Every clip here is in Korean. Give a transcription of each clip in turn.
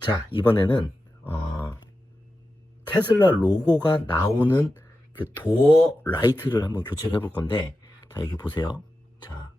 자, 이번에는 어, 테슬라 로고가 나오는 그 도어 라이트를 한번 교체를 해볼 건데, 자, 여기 보세요. 자,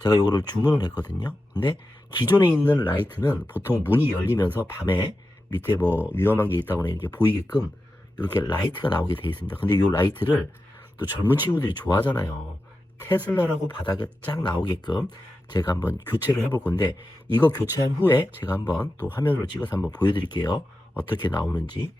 제가 요거를 주문을 했거든요. 근데 기존에 있는 라이트는 보통 문이 열리면서 밤에 밑에 뭐 위험한 게 있다거나 이렇게 보이게끔 이렇게 라이트가 나오게 되어 있습니다. 근데 요 라이트를 또 젊은 친구들이 좋아하잖아요. 테슬라라고 바닥에 쫙 나오게끔 제가 한번 교체를 해볼 건데 이거 교체한 후에 제가 한번 또 화면으로 찍어서 한번 보여드릴게요. 어떻게 나오는지.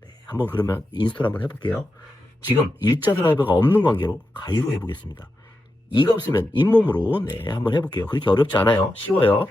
네, 한번 그러면 인스톨 한번 해볼게요. 지금 일자 드라이버가 없는 관계로 가위로 해보겠습니다. 이가 없으면 잇몸으로 네 한번 해볼게요. 그렇게 어렵지 않아요. 쉬워요.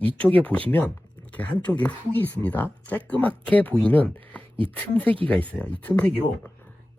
이쪽에 보시면 이렇게 한쪽에 훅이 있습니다. 쬐끄맣게 보이는 이 틈새기가 있어요. 이 틈새기로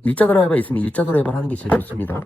일자 드라이버 있으면 일자 드라이버 하는 게 제일 좋습니다.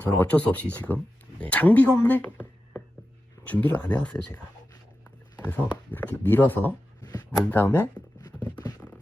저는 어쩔 수 없이 지금 네. 장비가 없네. 준비를 안 해왔어요 제가. 그래서 이렇게 밀어서 넣은 다음에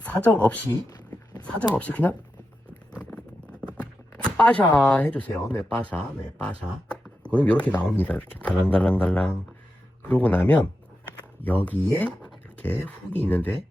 사정 없이 사정 없이 그냥 빠샤 해주세요. 네, 빠샤. 네, 빠샤. 그럼 이렇게 나옵니다. 이렇게 달랑달랑달랑. 그러고 나면 여기에 이렇게 훅이 있는데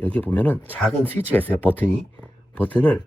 여기 보면은 작은 스위치가 있어요. 버튼이. 버튼을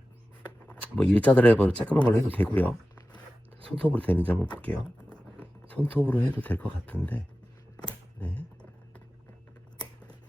뭐 일자 드라이버로 쬐끄만 걸로 해도 되고요. 손톱으로 되는지 한번 볼게요. 손톱으로 해도 될 것 같은데. 네.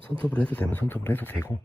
손톱으로 해도 되면 손톱으로 해도 되고.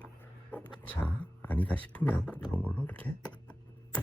자, 아니다 싶으면 이런 걸로 이렇게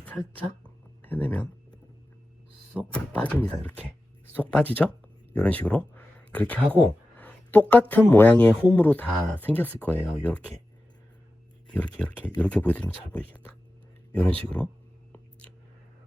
살짝 해내면 쏙 빠집니다. 이렇게 쏙 빠지죠? 이런 식으로 그렇게 하고 똑같은 모양의 홈으로 다 생겼을 거예요. 이렇게 이렇게 이렇게 이렇게 보여드리면 잘 보이겠다. 이런 식으로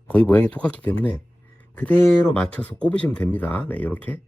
거의 모양이 똑같기 때문에 그대로 맞춰서 꼽으시면 됩니다. 네, 이렇게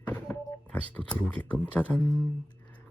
다시 또 들어오게끔 짜잔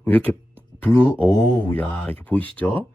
이렇게 블루 오야 이렇게 보이시죠?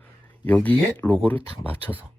여기에 로고를 딱 맞춰서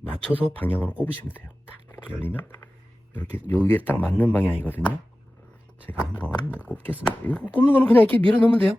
맞춰서 방향으로 꼽으시면 돼요. 딱 이렇게 열리면 이렇게 여기에 딱 맞는 방향이거든요. 제가 한번 꼽겠습니다. 이거 꼽는 거는 그냥 이렇게 밀어 넣으면 돼요.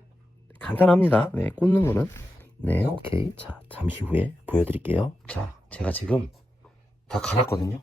간단합니다. 네, 꽂는 거는 네, 오케이. 자, 잠시 후에 보여드릴게요. 자, 제가 지금 다 갈았거든요.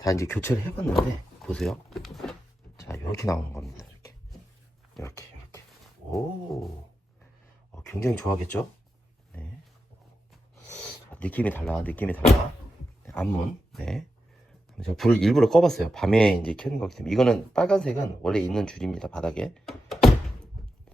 다 이제 교체를 해봤는데 보세요. 자, 이렇게 나오는 겁니다. 이렇게, 이렇게, 이렇게. 오, 어, 굉장히 좋아하겠죠? 네. 느낌이 달라, 느낌이 달라. 네, 앞문, 네. 제가 불을 일부러 꺼봤어요. 밤에 이제 켜는 거기 때문에. 이거는 빨간색은 원래 있는 줄입니다, 바닥에.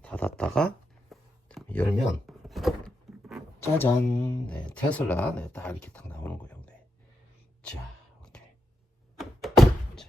닫았다가 열면 짜잔, 네, 테슬라, 네, 딱 이렇게 딱 나오는 거예요. 네. 자, 오케이. 자,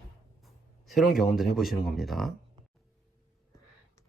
새로운 경험들 해보시는 겁니다.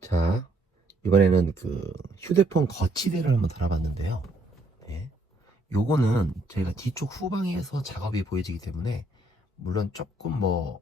자, 이번에는 그 휴대폰 거치대를 한번 달아봤는데요. 네. 요거는 저희가 뒤쪽 후방에서 작업이 보여지기 때문에 물론 조금 뭐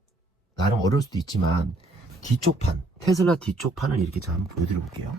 나름 어려울 수도 있지만 뒤쪽 판 테슬라 뒤쪽 판을 이렇게 자 한번 보여드려 볼게요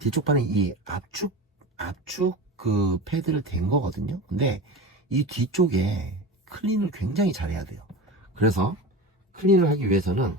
뒤쪽 판에 이 압축 압축 그 패드를 댄 거거든요 근데 이 뒤쪽에 클린을 굉장히 잘해야 돼요 그래서 클린을 하기 위해서는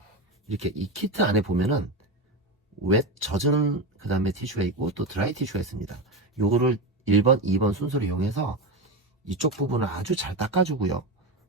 이렇게 이 키트 안에 보면은 웻 젖은 그 다음에 티슈가 있고 또 드라이 티슈가 있습니다 요거를 1번 2번 순서를 이용해서 이쪽 부분을 아주 잘 닦아주고요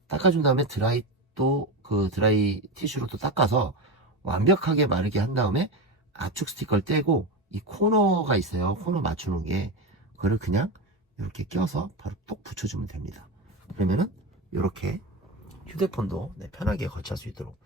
닦아준 다음에 드라이 또 그 드라이 티슈로 또 닦아서 완벽하게 마르게 한 다음에 압축 스티커를 떼고 이 코너가 있어요. 코너 맞추는 게 그거를 그냥 이렇게 껴서 바로 똑 붙여주면 됩니다. 그러면은 이렇게 휴대폰도 네, 편하게 거치할 수 있도록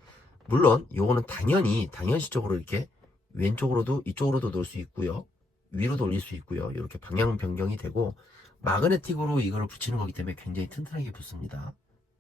물론 요거는 당연히 당연시적으로 이렇게 왼쪽으로도 이쪽으로도 놓을 수 있고요. 위로도 올릴 수 있고요. 이렇게 방향 변경이 되고 마그네틱으로 이거를 붙이는 거기 때문에 굉장히 튼튼하게 붙습니다.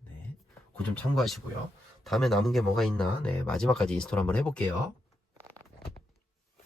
네. 그 좀 참고하시고요. 다음에 남은 게 뭐가 있나? 네, 마지막까지 인스톨 한번 해볼게요.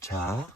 자,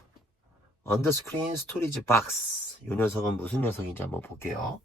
언더스크린 스토리지 박스. 이 녀석은 무슨 녀석인지 한번 볼게요.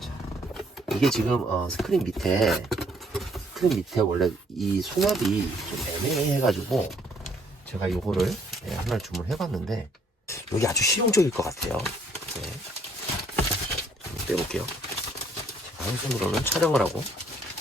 자, 이게 지금 어, 스크린 밑에 스크린 밑에 원래 이 수납이 좀 애매해가지고 제가 요거를 네, 하나 주문해 봤는데 여기 아주 실용적일 것 같아요. 네. 좀 빼볼게요. 한 손으로는 촬영을 하고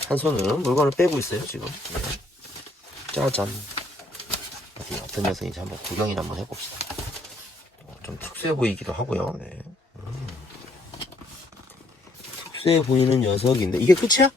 한 손은 물건을 빼고 있어요 지금 네. 짜잔 어떤 녀석인지 한번 구경이나 한번 해봅시다 어, 좀 특수해 보이기도 하고요 네. 음. 특수해 보이는 녀석인데 이게 끝이야?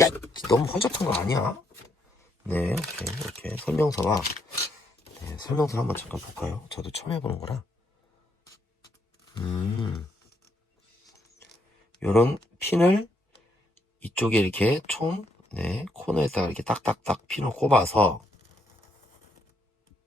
야 너무 허접한 거 아니야? 네 이렇게 이렇게 설명서가 네, 네, 설명서 한번 잠깐 볼까요? 저도 처음 해보는 거라. 음. 요런 핀을 이쪽에 이렇게 총, 네, 코너에다가 이렇게 딱딱딱 핀을 꼽아서,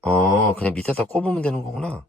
어, 그냥 밑에다 꼽으면 되는 거구나.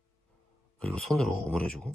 그리고 손으로 오므려주고.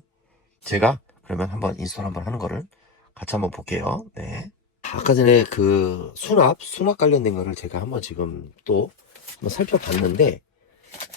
제가 그러면 한번 인스톨 한번 하는 거를 같이 한번 볼게요. 네. 아까 전에 그 수납, 수납 관련된 거를 제가 한번 지금 또 한번 살펴봤는데,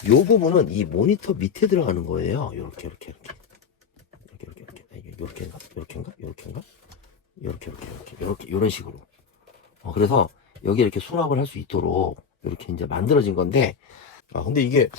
요 부분은 이 모니터 밑에 들어가는 거예요. 요렇게, 요렇게, 이렇게. 이렇게, 이렇게, 이렇게. 아, 요렇게인가? 요렇게인가? 요렇게인가? 요렇게, 요렇게, 요렇게, 요렇게, 요런 식으로. 어, 그래서 여기 이렇게 수납을 할 수 있도록 이렇게 이제 만들어진 건데, 아, 근데 이게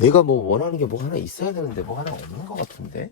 내가 뭐 원하는 게 뭐 하나 있어야 되는데 뭐 하나 없는 것 같은데?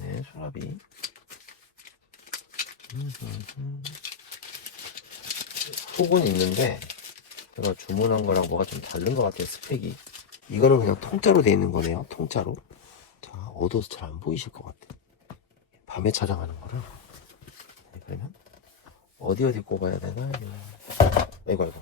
네, 수납이. 훅은 있는데, 제가 주문한 거랑 뭐가 좀 다른 것 같아요, 스펙이. 이거는 그냥 통짜로 돼 있는 거네요, 통짜로. 자, 어두워서 잘 안 보이실 것 같아. 밤에 촬영하는 거를. 네, 그러면, 어디 어디 꼽아야 되나? 아이고, 아이고.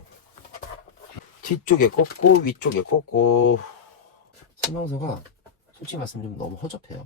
뒤쪽에 꽂고, 위쪽에 꽂고. 설명서가 솔직히 말씀 좀 너무 허접해요.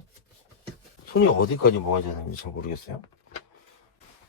손이 어디까지 모아져야 되는지 잘 모르겠어요.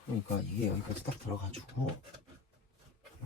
그러니까 이게 여기까지 딱 들어가지고,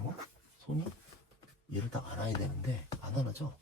그리고 손이 얘를 딱 안아야 되는데, 안 안아죠?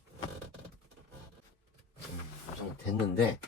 음, 좀 됐는데,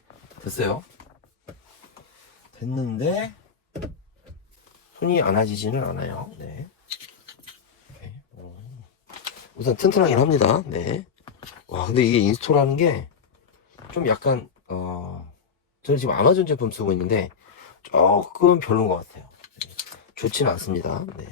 됐어요. 됐는데, 손이 안아지지는 않아요. 네. 네. 어. 우선 튼튼하긴 합니다. 네. 와, 근데 이게 인스톨하는 게 좀 약간, 어, 저는 지금 아마존 제품 쓰고 있는데 조금 별로인 것 같아요. 네. 좋지는 않습니다. 네.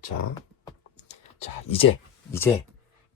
자, 자, 이제, 이제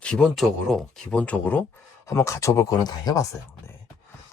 기본적으로, 기본적으로 한번 갖춰볼 거는 다 해봤어요. 네.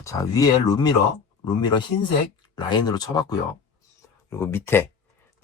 자, 위에 룸미러, 룸미러 흰색 라인으로 쳐봤고요. 그리고 밑에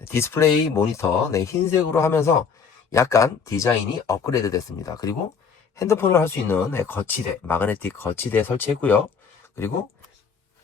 디스플레이 모니터 네, 흰색으로 하면서 약간 디자인이 업그레이드 됐습니다. 그리고 핸드폰을 할 수 있는 네, 거치대, 마그네틱 거치대 설치했고요. 그리고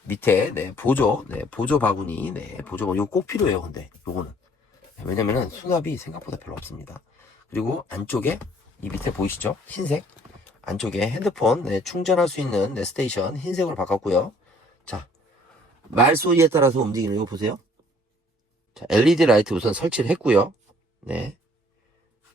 밑에 네, 보조, 네, 보조 바구니, 네, 보조 바구니 이거 꼭 필요해요. 근데 요거는 네, 왜냐면은 수납이 생각보다 별로 없습니다. 그리고 안쪽에 이 밑에 보이시죠? 흰색 안쪽에 핸드폰 네, 충전할 수 있는 네, 스테이션 흰색으로 바꿨고요. 자 말소리에 따라서 움직이는 거 보세요. 자, LED 라이트 우선 설치를 했고요. 네.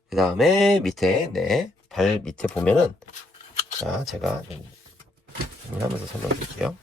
그 다음에 밑에, 네. 발 밑에 보면은, 자, 제가 좀 정리하면서 설명드릴게요.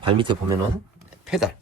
발 밑에 보면은, 페달.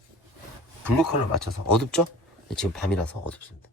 블루 컬러 맞춰서, 어둡죠? 네, 지금 밤이라서 어둡습니다.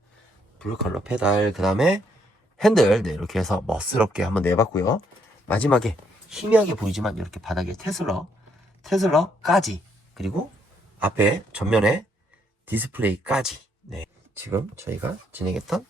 블루 컬러 페달, 그 다음에 핸들, 네, 이렇게 해서 멋스럽게 한번 내봤고요. 마지막에 희미하게 보이지만 이렇게 바닥에 테슬러, 테슬러까지, 그리고 앞에 전면에 디스플레이까지. 네 지금 저희가 진행했던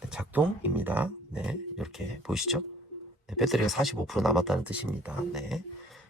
네, 작동입니다. 네 이렇게 보이시죠? 네, 배터리가 45% 남았다는 뜻입니다. 네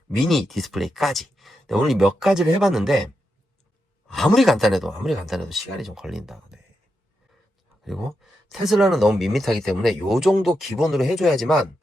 미니 디스플레이까지. 네, 오늘 몇 가지를 해봤는데 아무리 간단해도 아무리 간단해도 시간이 좀 걸린다. 네. 그리고 테슬라는 너무 밋밋하기 때문에 요 정도 기본으로 해줘야지만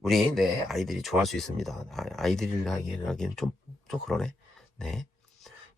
우리 네 아이들이 좋아할 수 있습니다 아, 아이들이라기에는 좀, 좀 그러네 네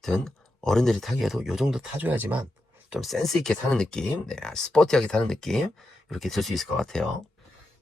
하여튼 어른들이 타기에도 요 정도 타줘야지만 좀 센스 있게 타는 느낌, 네, 스포티하게 타는 느낌 이렇게 들 수 있을 것 같아요.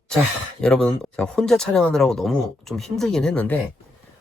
자, 여러분, 제가 혼자 촬영하느라고 너무 좀 힘들긴 했는데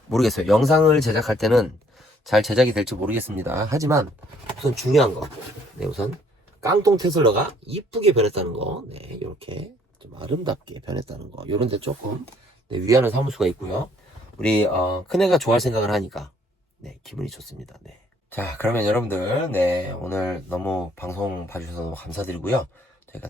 모르겠어요. 영상을 제작할 때는 잘 제작이 될지 모르겠습니다. 하지만 우선 중요한 거, 네, 우선 깡통 테슬러가 이쁘게 변했다는 거, 네, 이렇게 좀 아름답게 변했다는 거, 요런데 조금 네, 위안을 삼을 수가 있고요. 우리 어, 큰애가 좋아할 생각을 하니까 네, 기분이 좋습니다. 네. 자, 그러면 여러분들, 네, 오늘 너무 방송 봐주셔서 너무 감사드리고요. 저희가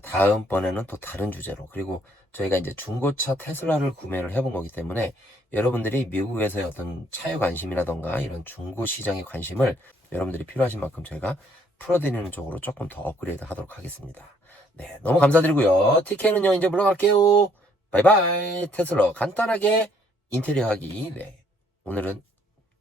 다음번에는 또 다른 주제로, 그리고 저희가 이제 중고차 테슬라를 구매를 해본 거기 때문에 여러분들이 미국에서의 어떤 차에 관심이라던가 이런 중고 시장에 관심을 여러분들이 필요하신 만큼 저희가 풀어드리는 쪽으로 조금 더 업그레이드 하도록 하겠습니다. 네, 너무 감사드리고요. TK는요, 이제 물러갈게요. 바이바이. 테슬라 간단하게 인테리어 하기. 네. 오늘은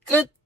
끝!